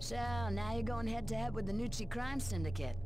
So, now you're going head-to-head with the Gnucci crime syndicate.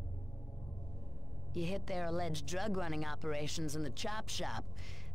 You hit their alleged drug running operations in the chop shop.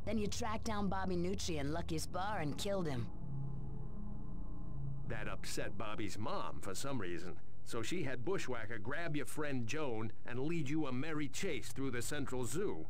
Then you tracked down Bobby Gnucci in Lucky's bar and killed him. That upset Bobby's mom for some reason, so she had Bushwhacker grab your friend Joan and lead you a merry chase through the Central Zoo.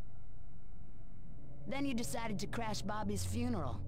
Then you decided to crash Bobby's funeral.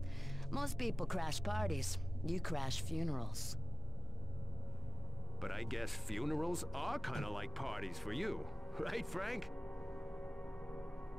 Most people crash parties. You crash funerals. But I guess funerals are kinda like parties for you. Right, Frank?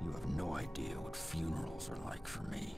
You have no idea what funerals are like for me.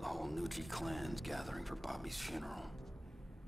The whole Gnucci clan's gathering for Bobby's funeral.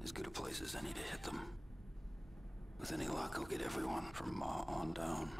As good a place as any to hit them. With any luck, I'll get everyone from Ma on down.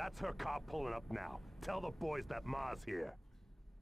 That's her car pulling up now. Tell the boys that Ma's here.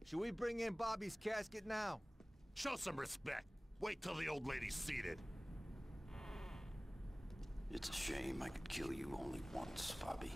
Should we bring in Bobby's casket now? Show some respect. Wait till the old lady's seated. It's a shame I could kill you only once, Bobby.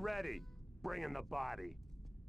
Ready. Bring in the body.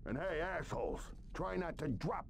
And hey, assholes, try not to drop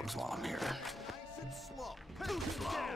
drugs while I'm here. Nice and slow. Down.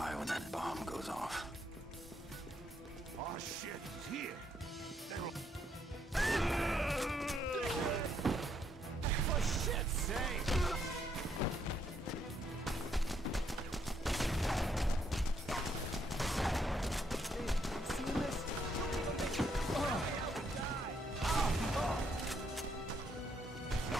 by when that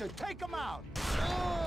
should take him out!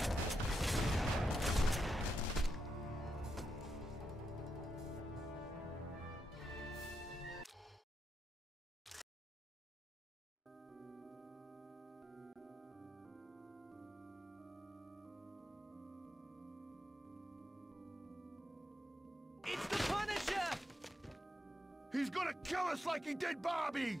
kill us like he did Bobby!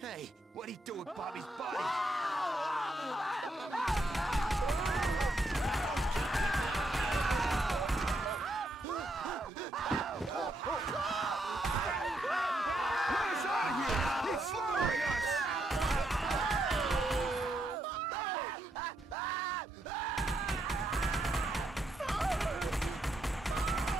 Hey, what'd he do with Bobby's body?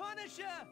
Punisher!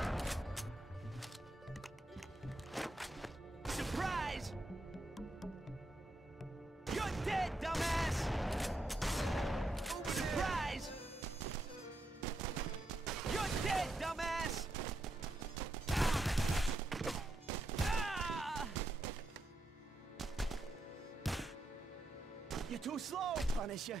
You're too slow, Punisher.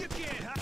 You can't huh?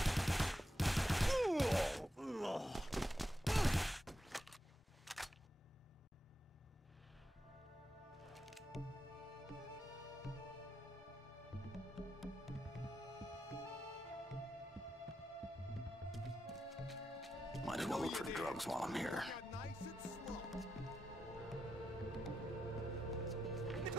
Might as well look for the drugs while I'm here.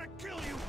gonna kill you.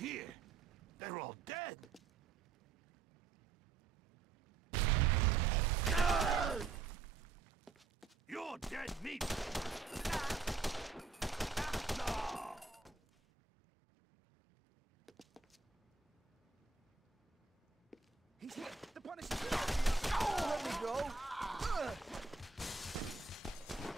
here.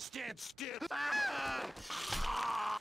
Stand still! Ah!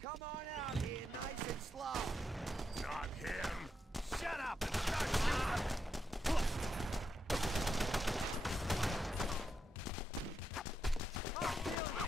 Come on out here, nice and slow. Not him. Shut up and start shooting! I'll kill you.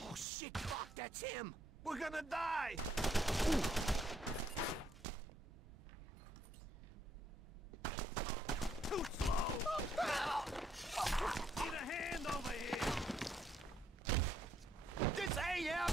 Oh shit, fuck, that's him! We're gonna die! Too slow! Need a hand over here! This ain't him!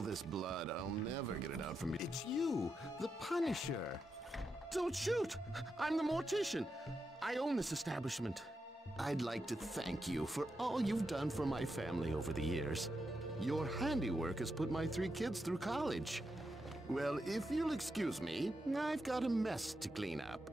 All this blood, I'll never get it out from me. It's you, the Punisher. Don't shoot! I'm the mortician. I own this establishment. I'd like to thank you for all you've done for my family over the years. Your handiwork has put my three kids through college. Well, if you'll excuse me, I've got a mess to clean up.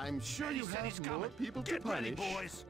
I'm sure you he's have more people Get to ready, punish. boys!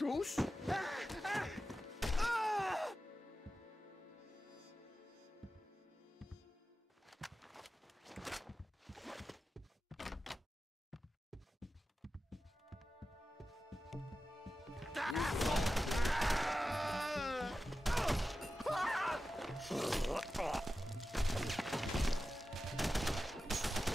Screwed!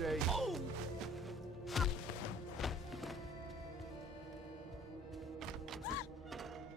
Day. Oh!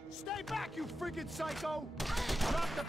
Stay back, you freaking psycho! Drop the...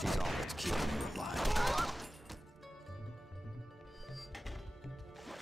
She's all that's keeping you alive.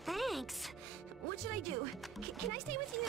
Thanks. What should I do? C- can I stay with you?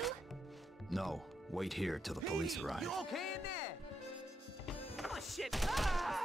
No, wait here till the police Hey, arrive. You okay in there? Oh shit! Ah!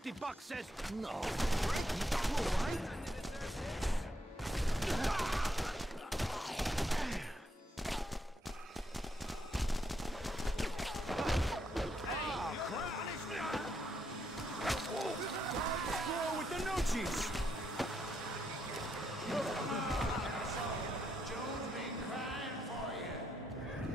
Fifty bucks says no. Frankie, you alright?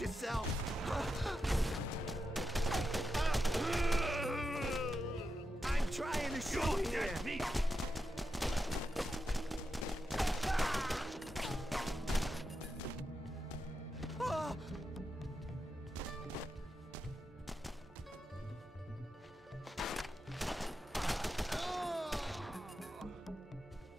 Yourself. I'm trying to shoot here.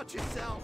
Out yourself.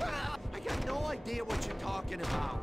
Ah, I got no idea what you're talking about.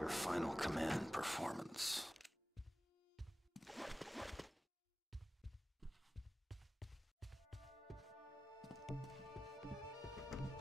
Your final command performance.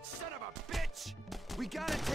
Son of a bitch! We gotta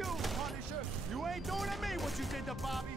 you, Punisher! You ain't doing to me what you did to Bobby!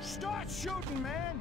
Start shooting, man!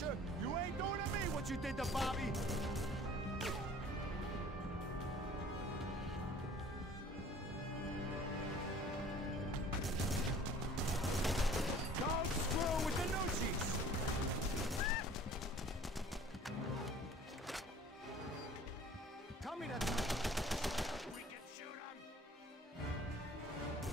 You ain't doing to me what you did to Bobby!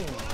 Ooh.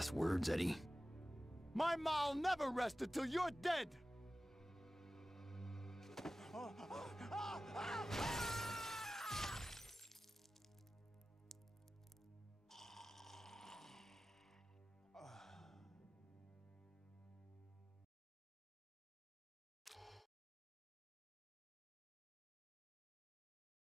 Last words, Eddie? My ma'll never rest until you're dead!